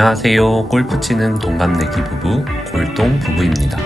안녕하세요. 골프 치는 동갑내기 부부 골동 부부입니다.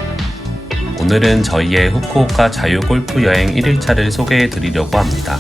오늘은 저희의 후쿠오카 자유 골프 여행 1일차를 소개해 드리려고 합니다.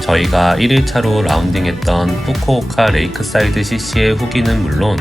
저희가 1일차로 라운딩했던 후쿠오카 레이크사이드 CC의 후기는 물론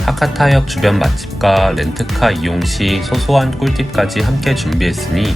하카타역 주변 맛집과 렌트카 이용 시 소소한 꿀팁까지 함께 준비했으니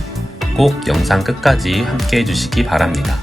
꼭 영상 끝까지 함께 해주시기 바랍니다.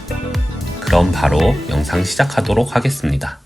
그럼 바로 영상 시작하도록 하겠습니다.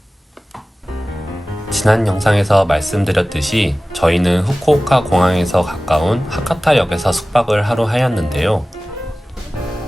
지난 영상에서 말씀드렸듯이 저희는 후쿠오카 공항에서 가까운 하카타역에서 숙박을 하루 하였는데요.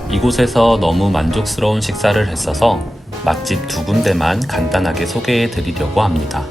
이곳에서 너무 만족스러운 식사를 했어서 맛집 두 군데만 간단하게 소개해 드리려고 합니다.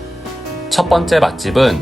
첫 번째 맛집은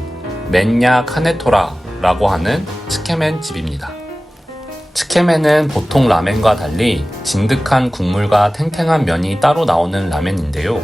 맨야 카네토라라고 하는 츠케멘 집입니다. 츠케멘은 보통 라멘과 달리 진득한 국물과 탱탱한 면이 따로 나오는 라멘인데요.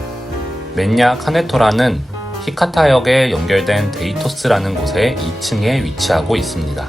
맨야 카네토라는 히카타역에 연결된 데이토스라는 곳의 2층에 위치하고 있습니다.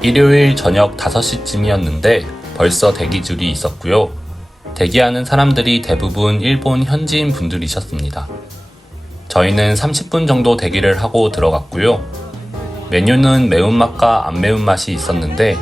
일요일 저녁 5시쯤이었는데 벌써 대기줄이 있었고요. 대기하는 사람들이 대부분 일본 현지인 분들이셨습니다. 저희는 30분 정도 대기를 하고 들어갔고요. 메뉴는 매운맛과 안 매운맛이 있었는데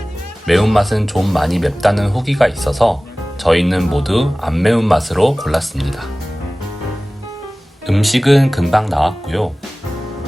매운맛은 좀 많이 맵다는 후기가 있어서 저희는 모두 안 매운맛으로 골랐습니다. 음식은 금방 나왔고요.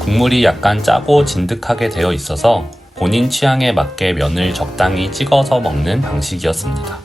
국물이 약간 짜고 진득하게 되어 있어서 본인 취향에 맞게 면을 적당히 찍어서 먹는 방식이었습니다.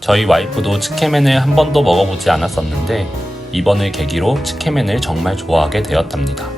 저희 와이프도 츠케멘을 한 번도 먹어보지 않았었는데 이번을 계기로 츠케멘을 정말 좋아하게 되었답니다.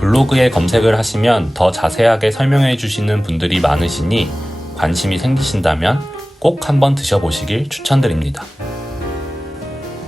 블로그에 검색을 하시면 더 자세하게 설명해 주시는 분들이 많으시니 관심이 생기신다면 꼭 한번 드셔보시길 추천드립니다.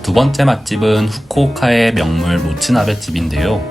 두 번째 맛집은 후쿠오카의 명물 모츠나베 집인데요.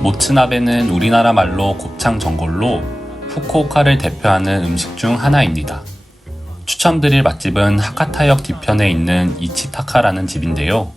모츠나베는 우리나라 말로 곱창 전골로 후쿠오카를 대표하는 음식 중 하나입니다. 추천드릴 맛집은 하카타역 뒤편에 있는 이치타카라는 집인데요.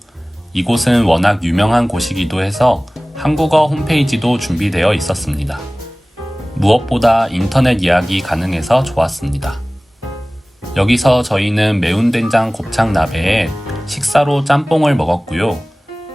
이곳은 워낙 유명한 곳이기도 해서 한국어 홈페이지도 준비되어 있었습니다. 무엇보다 인터넷 예약이 가능해서 좋았습니다. 여기서 저희는 매운 된장 곱창 나베에 식사로 짬뽕을 먹었고요.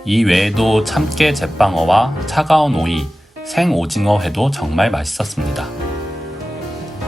이 외에도 참깨 제빵어와 차가운 오이, 생 오징어 회도 정말 맛있었습니다.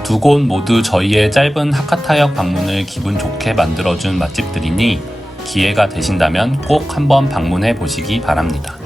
두 곳 모두 저희의 짧은 하카타역 방문을 기분 좋게 만들어준 맛집들이니 기회가 되신다면 꼭 한번 방문해 보시기 바랍니다.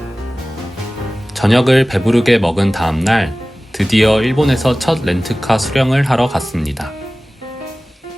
저녁을 배부르게 먹은 다음날 드디어 일본에서 첫 렌트카 수령을 하러 갔습니다.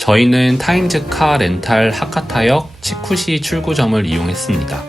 저희는 타임즈카 렌탈 하카타역 치쿠시 출구점을 이용했습니다.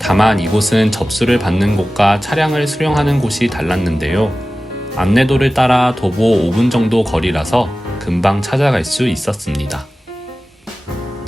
다만 이곳은 접수를 받는 곳과 차량을 수령하는 곳이 달랐는데요. 안내도를 따라 도보 5분 정도 거리라서 금방 찾아갈 수 있었습니다.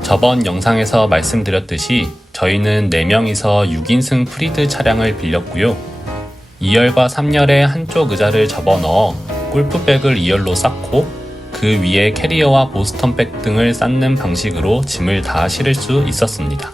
저번 영상에서 말씀드렸듯이 저희는 4명이서 6인승 프리드 차량을 빌렸고요. 2열과 3열에 한쪽 의자를 접어 넣어 골프백을 2열로 쌓고 그 위에 캐리어와 보스턴백 등을 쌓는 방식으로 짐을 다 실을 수 있었습니다.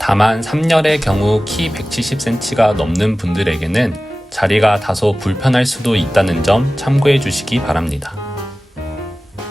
다만 3열의 경우 키 170cm가 넘는 분들에게는 자리가 다소 불편할 수도 있다는 점 참고해 주시기 바랍니다.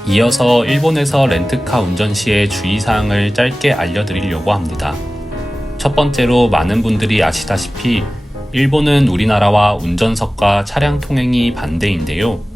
이어서 일본에서 렌트카 운전 시의 주의사항을 짧게 알려드리려고 합니다. 첫 번째로 많은 분들이 아시다시피 일본은 우리나라와 운전석과 차량 통행이 반대인데요.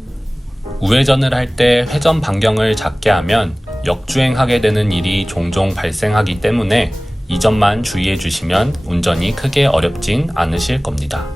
우회전을 할 때 회전 반경을 작게 하면 역주행하게 되는 일이 종종 발생하기 때문에 이 점만 주의해 주시면 운전이 크게 어렵진 않으실 겁니다.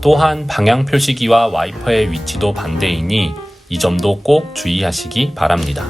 또한 방향 표시기와 와이퍼의 위치도 반대이니 이 점도 꼭 주의하시기 바랍니다.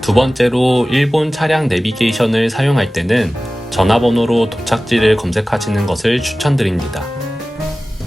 두 번째로 일본 차량 내비게이션을 사용할 때는 전화번호로 도착지를 검색하시는 것을 추천드립니다.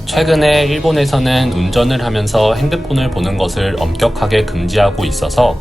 최근에 일본에서는 운전을 하면서 핸드폰을 보는 것을 엄격하게 금지하고 있어서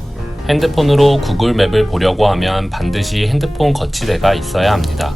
핸드폰으로 구글 맵을 보려고 하면 반드시 핸드폰 거치대가 있어야 합니다.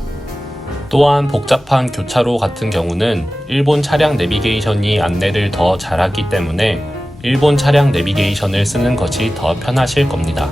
또한 복잡한 교차로 같은 경우는 일본 차량 내비게이션이 안내를 더 잘하기 때문에 일본 차량 내비게이션을 쓰는 것이 더 편하실 겁니다.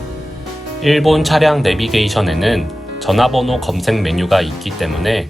일본 차량 내비게이션에는 전화번호 검색 메뉴가 있기 때문에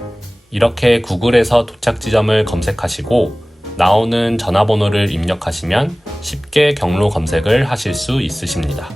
이렇게 구글에서 도착 지점을 검색하시고 나오는 전화번호를 입력하시면 쉽게 경로 검색을 하실 수 있으십니다.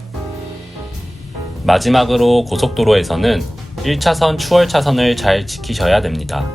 마지막으로 고속도로에서는 1차선 추월 차선을 잘 지키셔야 됩니다.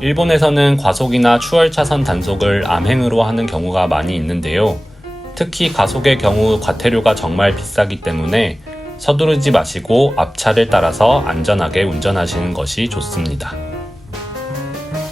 일본에서는 과속이나 추월 차선 단속을 암행으로 하는 경우가 많이 있는데요. 특히 가속의 경우 과태료가 정말 비싸기 때문에 서두르지 마시고 앞차를 따라서 안전하게 운전하시는 것이 좋습니다.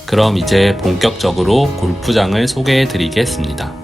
그럼 이제 본격적으로 골프장을 소개해 드리겠습니다.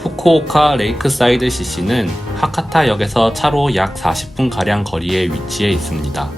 후쿠오카 레이크사이드 CC는 하카타역에서 차로 약 40분가량 거리에 위치해 있습니다.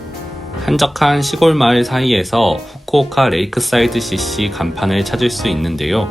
한적한 시골 마을 사이에서 후쿠오카 레이크사이드 CC 간판을 찾을 수 있는데요.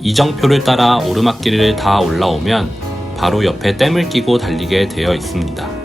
이정표를 따라 오르막길을 다 올라오면 바로 옆에 댐을 끼고 달리게 되어 있습니다.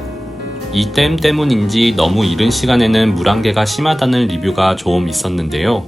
이 댐 때문인지 너무 이른 시간에는 물안개가 심하다는 리뷰가 좀 있었는데요.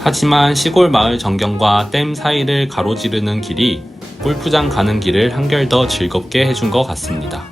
하지만 시골 마을 전경과 댐 사이를 가로지르는 길이 골프장 가는 길을 한결 더 즐겁게 해준 것 같습니다.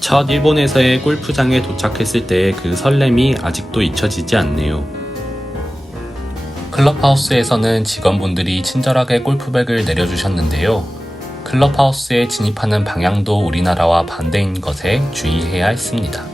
첫 일본에서의 골프장에 도착했을 때의 그 설렘이 아직도 잊혀지지 않네요. 클럽하우스에서는 직원분들이 친절하게 골프백을 내려주셨는데요. 클럽하우스에 진입하는 방향도 우리나라와 반대인 것에 주의해야 했습니다.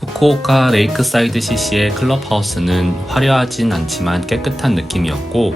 후쿠오카 레이크사이드 CC의 클럽하우스는 화려하진 않지만 깨끗한 느낌이었고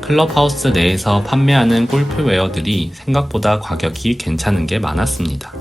클럽하우스 내에서 판매하는 골프웨어들이 생각보다 가격이 괜찮은 게 많았습니다.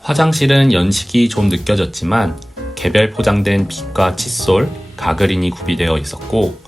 화장실은 연식이 좀 느껴졌지만 개별 포장된 빗과 칫솔, 가그린이 구비되어 있었고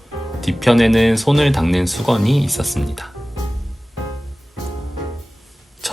뒤편에는 손을 닦는 수건이 있었습니다.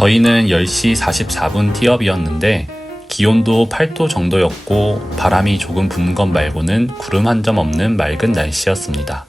저희는 10시 44분 티업이었는데 기온도 8도 정도였고 바람이 조금 부는 것 말고는 구름 한 점 없는 맑은 날씨였습니다.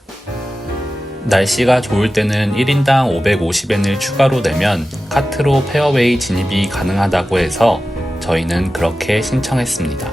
날씨가 좋을 때는 1인당 550엔을 추가로 내면 카트로 페어웨이 진입이 가능하다고 해서 저희는 그렇게 신청했습니다.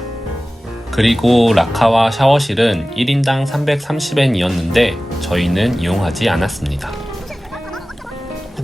그리고 라카와 샤워실은 1인당 330엔이었는데 저희는 이용하지 않았습니다.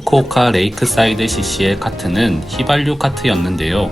후쿠오카 레이크사이드 CC의 카트는 휘발유 카트였는데요.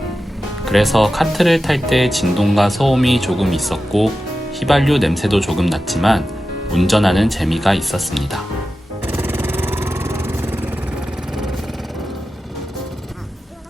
그래서 카트를 탈 때 진동과 소음이 조금 있었고 휘발유 냄새도 조금 났지만 운전하는 재미가 있었습니다.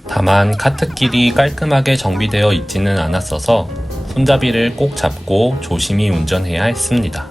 다만 카트길이 깔끔하게 정비되어 있지는 않았어서 손잡이를 꼭 잡고 조심히 운전해야 했습니다.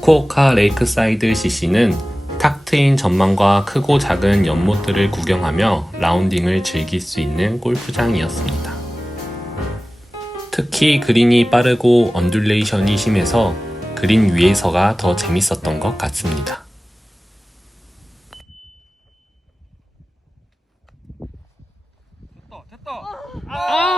후쿠오카 레이크사이드 CC는 탁 트인 전망과 크고 작은 연못들을 구경하며 라운딩을 즐길 수 있는 골프장이었습니다. 특히 그린이 빠르고 언듈레이션이 심해서 그린 위에서가 더 재밌었던 것 같습니다.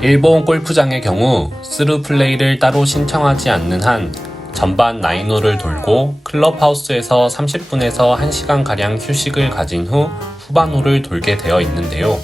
일본 골프장의 경우 스루 플레이를 따로 신청하지 않는 한 전반 나인홀을 돌고 클럽하우스에서 30분에서 1시간가량 휴식을 가진 후 후반홀을 돌게 되어 있는데요.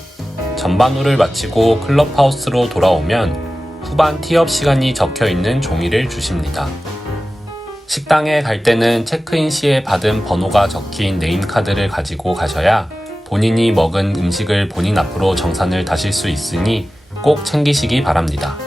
전반홀을 마치고 클럽하우스로 돌아오면 후반 티업 시간이 적혀 있는 종이를 주십니다. 식당에 갈 때는 체크인 시에 받은 번호가 적힌 네임카드를 가지고 가셔야 본인이 먹은 음식을 본인 앞으로 정산을 다실 수 있으니 꼭 챙기시기 바랍니다.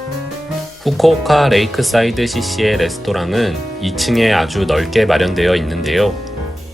후쿠오카 레이크사이드 CC의 레스토랑은 2층에 아주 넓게 마련되어 있는데요.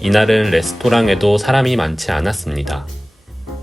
이날은 레스토랑에도 사람이 많지 않았습니다.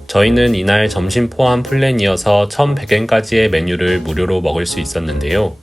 저희는 이날 점심 포함 플랜이어서 1100엔까지의 메뉴를 무료로 먹을 수 있었는데요.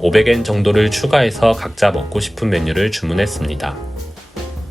500엔 정도를 추가해서 각자 먹고 싶은 메뉴를 주문했습니다.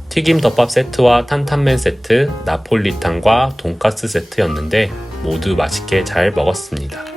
튀김 덮밥 세트와 탄탄면 세트, 나폴리탄과 돈가스 세트였는데 모두 맛있게 잘 먹었습니다.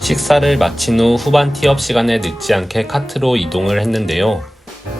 식사를 마친 후 후반 티업 시간에 늦지 않게 카트로 이동을 했는데요.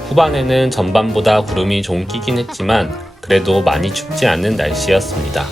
후반에는 전반보다 구름이 좀 끼긴 했지만 그래도 많이 춥지 않은 날씨였습니다.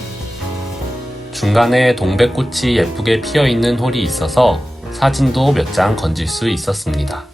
중간에 동백꽃이 예쁘게 피어 있는 홀이 있어서 사진도 몇 장 건질 수 있었습니다.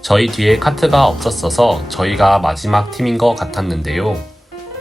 저희 뒤에 카트가 없었어서 저희가 마지막 팀인 것 같았는데요.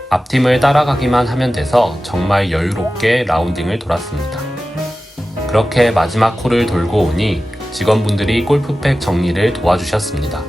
앞팀을 따라가기만 하면 돼서 정말 여유롭게 라운딩을 돌았습니다. 그렇게 마지막 홀을 돌고 오니 직원분들이 골프백 정리를 도와주셨습니다.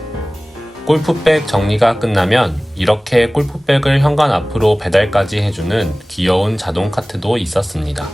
골프백 정리가 끝나면 이렇게 골프백을 현관 앞으로 배달까지 해주는 귀여운 자동 카트도 있었습니다.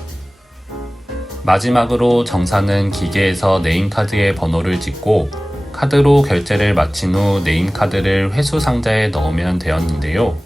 마지막으로 정사는 기계에서 네임카드의 번호를 찍고 카드로 결제를 마친 후 네임카드를 회수 상자에 넣으면 되었는데요.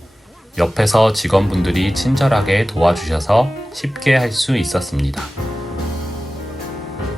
옆에서 직원분들이 친절하게 도와주셔서 쉽게 할 수 있었습니다.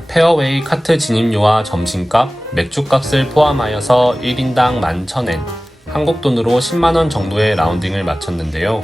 페어웨이 카트 진입료와 점심값, 맥주값을 포함하여서 1인당 11,000엔, 한국 돈으로 10만원 정도의 라운딩을 마쳤는데요.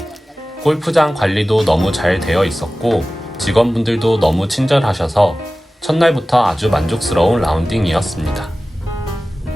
골프장 관리도 너무 잘 되어 있었고, 직원분들도 너무 친절하셔서 첫날부터 아주 만족스러운 라운딩이었습니다.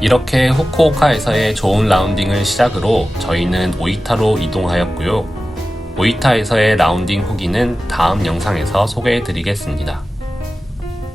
이렇게 후쿠오카에서의 좋은 라운딩을 시작으로 저희는 오이타로 이동하였고요. 오이타에서의 라운딩 후기는 다음 영상에서 소개해 드리겠습니다.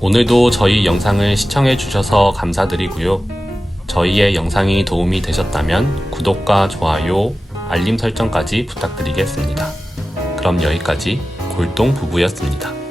오늘도 저희 영상을 시청해 주셔서 감사드리고요. 저희의 영상이 도움이 되셨다면 구독과 좋아요, 알림 설정까지 부탁드리겠습니다. 그럼 여기까지 골동 부부였습니다.